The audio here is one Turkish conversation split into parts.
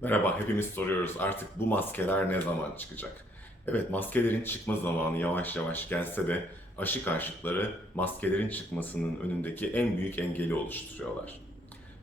Merhaba, hepimiz soruyoruz artık bu maskeler ne zaman çıkacak? Evet, maskelerin çıkma zamanı yavaş yavaş gelse de aşı karşıtları maskelerin çıkmasının önündeki en büyük engeli oluşturuyorlar.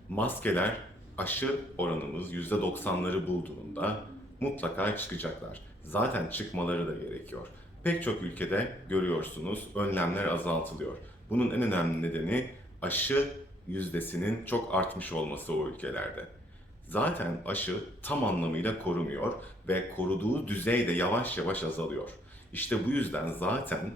Maskeler aşı oranımız %90'ları bulduğunda mutlaka çıkacaklar. Zaten çıkmaları da gerekiyor. Pek çok ülkede görüyorsunuz önlemler azaltılıyor. Bunun en önemli nedeni aşı yüzdesinin çok artmış olması o ülkelerde. Zaten aşı tam anlamıyla korumuyor ve koruduğu düzey de yavaş yavaş azalıyor. İşte bu yüzden zaten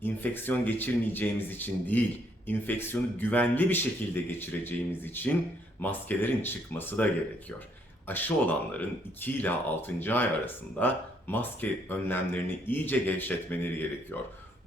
infeksiyon geçirmeyeceğimiz için değil, infeksiyonu güvenli bir şekilde geçireceğimiz için maskelerin çıkması da gerekiyor. Aşı olanların 2 ila 6. ay arasında maske önlemlerini iyice gevşetmeleri gerekiyor.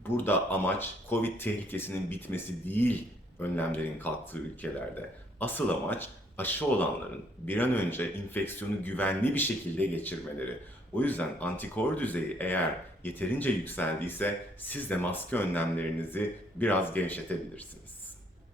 Burada amaç Covid tehlikesinin bitmesi değil önlemlerin kalktığı ülkelerde. Asıl amaç aşı olanların bir an önce infeksiyonu güvenli bir şekilde geçirmeleri. O yüzden antikor düzeyi eğer yeterince yükseldiyse siz de maske önlemlerinizi biraz gevşetebilirsiniz.